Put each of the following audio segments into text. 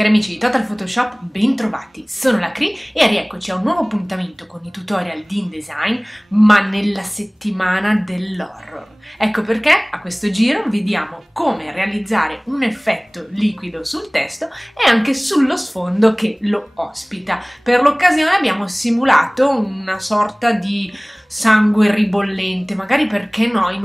cari amici di Total Photoshop, bentrovati! Sono la Cri e rieccoci a un nuovo appuntamento con i tutorial di InDesign, ma nella settimana dell'horror. Ecco perché a questo giro vediamo come realizzare un effetto liquido sul testo e anche sullo sfondo che lo ospita. Per l'occasione abbiamo simulato una sorta di sangue ribollente, magari perché no, in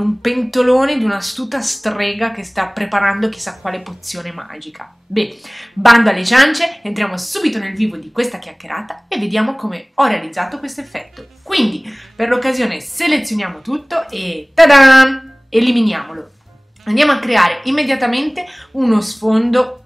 un pentolone di un'astuta strega che sta preparando chissà quale pozione magica. Beh, bando alle ciance, entriamo subito nel vivo di questa chiacchierata e vediamo come ho realizzato questo effetto. Quindi, per l'occasione selezioniamo tutto e tada! Eliminiamolo. Andiamo a creare immediatamente uno sfondo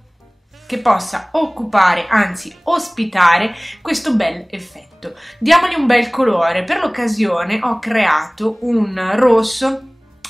che possa occupare, anzi ospitare questo bel effetto. Diamogli un bel colore, per l'occasione ho creato un rosso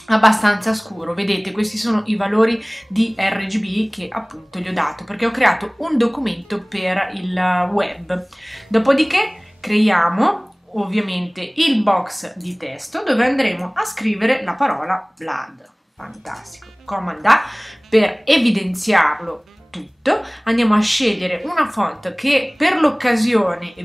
abbastanza scuro. Vedete questi sono i valori di RGB che appunto gli ho dato perché ho creato un documento per il web. Dopodiché creiamo ovviamente il box di testo dove andremo a scrivere la parola blood. Fantastico. Command A per evidenziarlo tutto, andiamo a scegliere una font che per l'occasione, e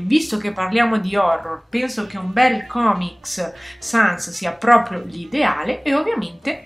visto che parliamo di horror, penso che un bel Comics Sans sia proprio l'ideale e ovviamente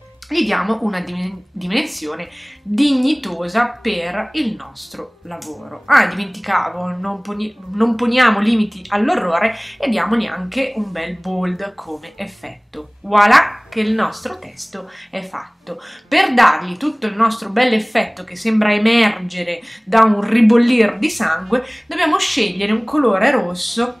gli diamo una dimensione dignitosa per il nostro lavoro. Ah, dimenticavo, non, poni non poniamo limiti all'orrore e diamogli anche un bel bold come effetto. Voilà che il nostro testo è fatto. Per dargli tutto il nostro bel effetto che sembra emergere da un ribollir di sangue, dobbiamo scegliere un colore rosso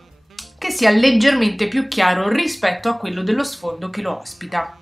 che sia leggermente più chiaro rispetto a quello dello sfondo che lo ospita.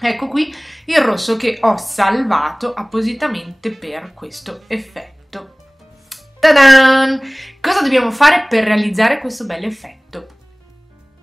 Ecco qui il rosso che ho salvato appositamente per questo effetto. Ta-dan! Cosa dobbiamo fare per realizzare questo bel effetto?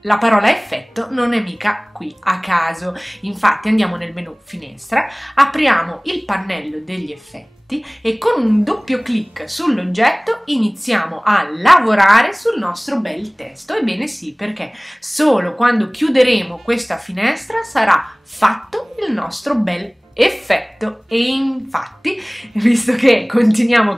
La parola effetto non è mica qui a caso, infatti andiamo nel menu finestra, apriamo il pannello degli effetti e con un doppio clic sull'oggetto iniziamo a lavorare sul nostro bel testo. Ebbene sì, perché solo quando chiuderemo questa finestra sarà fatto il nostro bel effetto e infatti visto che continuiamo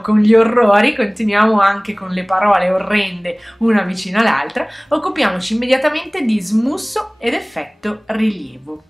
con gli orrori continuiamo anche con le parole orrende una vicino all'altra occupiamoci immediatamente di smusso ed effetto rilievo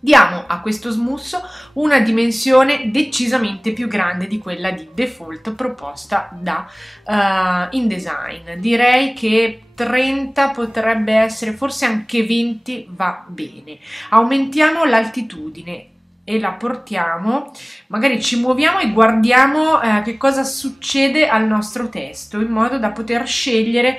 diamo a questo smusso una dimensione decisamente più grande di quella di default proposta da uh, InDesign. Direi che 30 potrebbe essere, forse anche 20 va bene. Aumentiamo l'altitudine e la portiamo, magari ci muoviamo e guardiamo eh, che cosa succede al nostro testo in modo da poter scegliere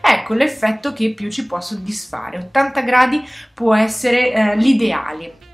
ecco l'effetto che più ci può soddisfare. 80 gradi può essere eh, l'ideale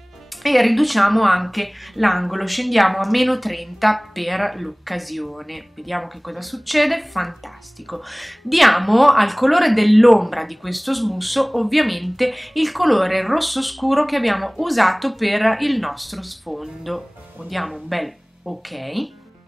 e riduciamo anche l'angolo, scendiamo a meno 30 per l'occasione. Vediamo che cosa succede, fantastico. Diamo al colore dell'ombra di questo smusso ovviamente il colore rosso scuro che abbiamo usato per il nostro sfondo. Diamo un bel ok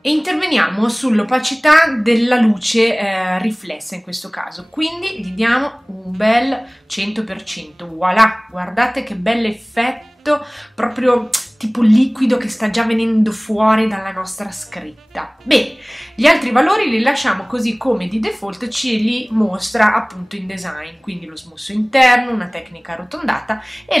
e interveniamo sull'opacità della luce eh, riflessa in questo caso quindi gli diamo un bel 100% voilà guardate che bell'effetto effetto proprio tipo liquido che sta già venendo fuori dalla nostra scritta. Bene, gli altri valori li lasciamo così come di default ce li mostra appunto in design, quindi lo smusso interno, una tecnica arrotondata e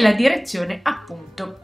la direzione appunto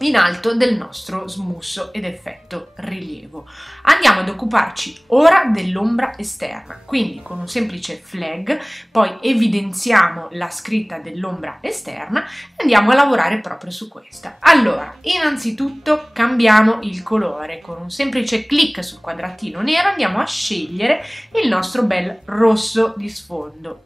in alto del nostro smusso ed effetto rilievo. Andiamo ad occuparci ora dell'ombra esterna, quindi con un semplice flag poi evidenziamo la scritta dell'ombra esterna e andiamo a lavorare proprio su questa. Allora, innanzitutto cambiamo il colore, con un semplice clic sul quadratino nero andiamo a scegliere il nostro bel rosso di sfondo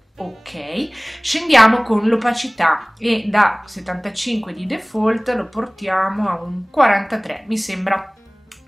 ok scendiamo con l'opacità e da 75 di default lo portiamo a un 43 mi sembra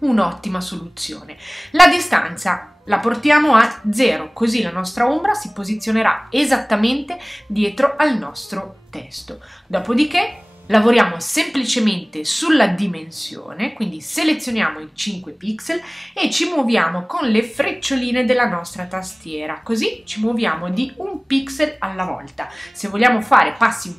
un'ottima soluzione. La distanza la portiamo a 0 così la nostra ombra si posizionerà esattamente dietro al nostro testo. Dopodiché Lavoriamo semplicemente sulla dimensione, quindi selezioniamo i 5 pixel e ci muoviamo con le freccioline della nostra tastiera, così ci muoviamo di un pixel alla volta. Se vogliamo fare passi un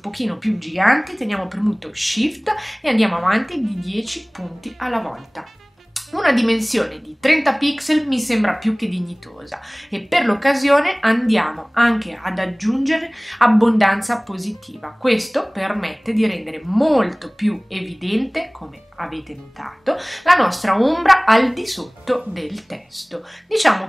pochino più giganti, teniamo premuto Shift e andiamo avanti di 10 punti alla volta. Una dimensione di 30 pixel mi sembra più che dignitosa e per l'occasione andiamo anche ad aggiungere abbondanza positiva. Questo permette di rendere molto più evidente, come avete notato, la nostra ombra al di sotto del testo. Diciamo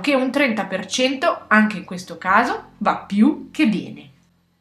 che un 30% anche in questo caso va più che bene.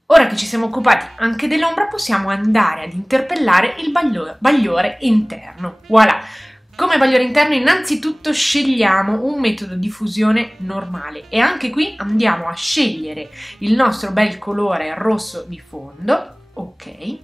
Ora che ci siamo occupati anche dell'ombra possiamo andare ad interpellare il bagliore interno. Voilà! Come bagliore interno innanzitutto scegliamo un metodo di fusione normale e anche qui andiamo a scegliere il nostro bel colore rosso di fondo, ok,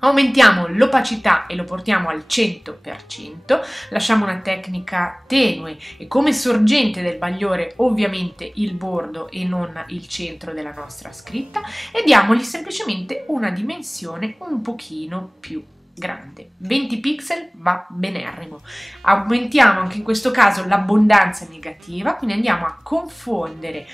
Aumentiamo l'opacità e lo portiamo al 100%, lasciamo una tecnica tenue e come sorgente del bagliore ovviamente il bordo e non il centro della nostra scritta e diamogli semplicemente una dimensione un pochino più grande. 20 pixel va benerrimo aumentiamo anche in questo caso l'abbondanza negativa quindi andiamo a confondere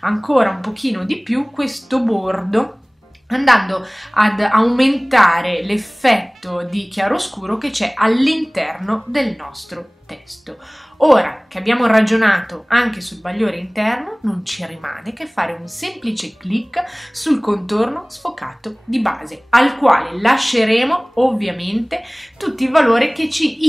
ancora un pochino di più questo bordo andando ad aumentare l'effetto di chiaroscuro che c'è all'interno del nostro testo. Ora che abbiamo ragionato anche sul bagliore interno, non ci rimane che fare un semplice clic sul contorno sfocato di base, al quale lasceremo ovviamente tutti i valori che ci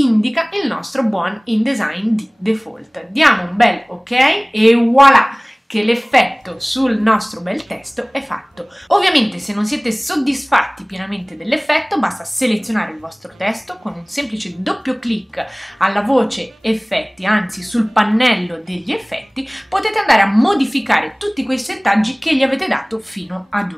indica il nostro buon InDesign di default. Diamo un bel ok e voilà! Che l'effetto sul nostro bel testo è fatto. Ovviamente se non siete soddisfatti pienamente dell'effetto basta selezionare il vostro testo con un semplice doppio clic alla voce effetti, anzi sul pannello degli effetti, potete andare a modificare tutti quei settaggi che gli avete dato fino ad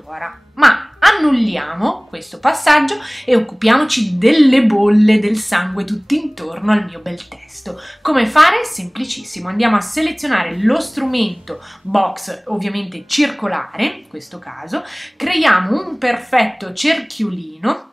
ora. Ma annulliamo questo passaggio e occupiamoci delle bolle del sangue tutt'intorno al mio bel testo. Come fare? Semplicissimo, andiamo a selezionare lo strumento box, ovviamente circolare, in questo caso, creiamo un perfetto cerchiolino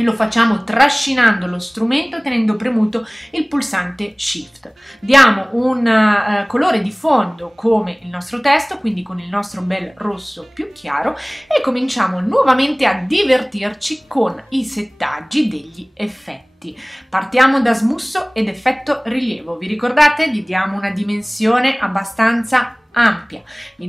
e lo facciamo trascinando lo strumento tenendo premuto il pulsante Shift. Diamo un uh, colore di fondo come il nostro testo, quindi con il nostro bel rosso più chiaro e cominciamo nuovamente a divertirci con i settaggi degli effetti. Partiamo da smusso ed effetto rilievo. Vi ricordate? Gli diamo una dimensione abbastanza ampia, gli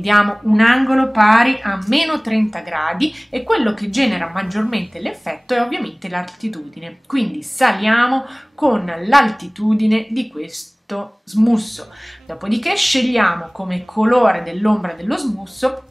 diamo un angolo pari a meno 30 gradi e quello che genera maggiormente l'effetto è ovviamente l'altitudine. Quindi saliamo con l'altitudine di questo smusso. Dopodiché scegliamo come colore dell'ombra dello smusso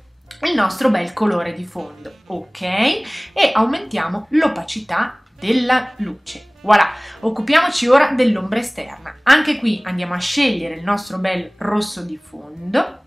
il nostro bel colore di fondo, ok? E aumentiamo l'opacità della luce. Voilà, occupiamoci ora dell'ombra esterna. Anche qui andiamo a scegliere il nostro bel rosso di fondo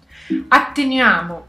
attenuiamo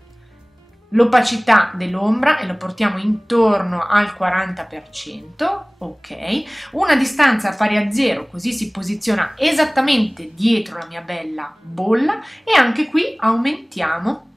l'opacità dell'ombra e lo portiamo intorno al 40%, ok? Una distanza pari a 0, così si posiziona esattamente dietro la mia bella bolla e anche qui aumentiamo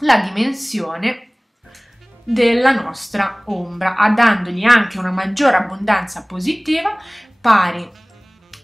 la dimensione della nostra ombra, dandogli anche una maggiore abbondanza positiva pari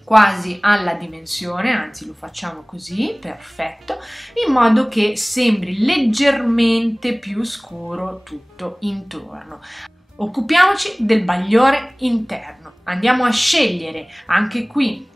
quasi alla dimensione, anzi lo facciamo così, perfetto, in modo che sembri leggermente più scuro tutto intorno. Occupiamoci del bagliore interno. Andiamo a scegliere anche qui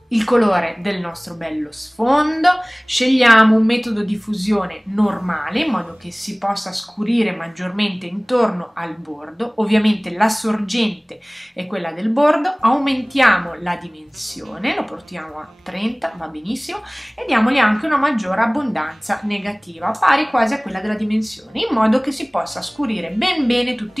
il colore del nostro bello sfondo, scegliamo un metodo di fusione normale in modo che si possa scurire maggiormente intorno al bordo, ovviamente la sorgente è quella del bordo, aumentiamo la dimensione, lo portiamo a 30, va benissimo, e diamogli anche una maggiore abbondanza negativa, pari quasi a quella della dimensione, in modo che si possa scurire ben bene tutto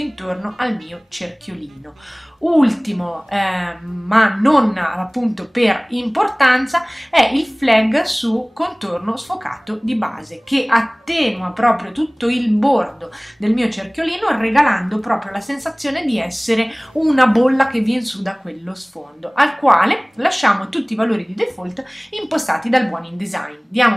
intorno al mio cerchiolino. Ultimo, eh, ma non appunto per importanza, è il flag su contorno sfocato di base che attenua proprio tutto il bordo del mio cerchiolino regalando proprio la sensazione di essere una bolla che viene su da quello sfondo al quale lasciamo tutti i valori di default impostati dal buon InDesign. Diamo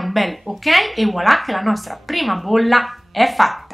un bel ok e voilà che la nostra prima bolla è fatta.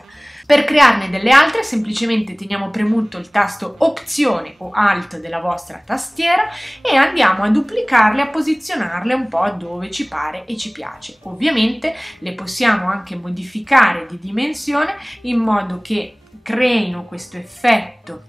Per crearne delle altre semplicemente teniamo premuto il tasto opzione o alt della vostra tastiera e andiamo a duplicarle, a posizionarle un po' dove ci pare e ci piace. Ovviamente le possiamo anche modificare di dimensione in modo che creino questo effetto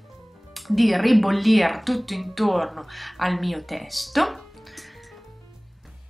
di ribollire tutto intorno al mio testo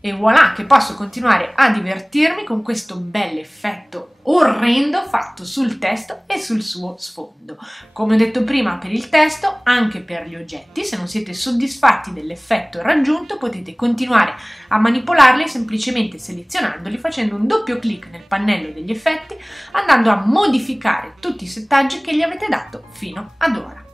e voilà che posso continuare a divertirmi con questo bel effetto orrendo fatto sul testo e sul suo sfondo. Come ho detto prima per il testo, anche per gli oggetti, se non siete soddisfatti dell'effetto raggiunto potete continuare a manipolarli semplicemente selezionandoli facendo un doppio clic nel pannello degli effetti andando a modificare tutti i settaggi che gli avete dato fino ad ora.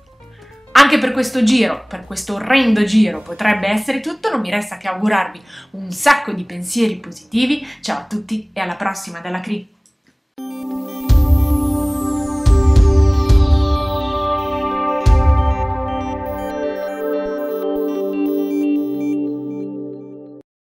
Anche per questo giro, per questo orrendo giro, potrebbe essere tutto, non mi resta che augurarvi un sacco di pensieri positivi. Ciao a tutti e alla prossima dalla Cri!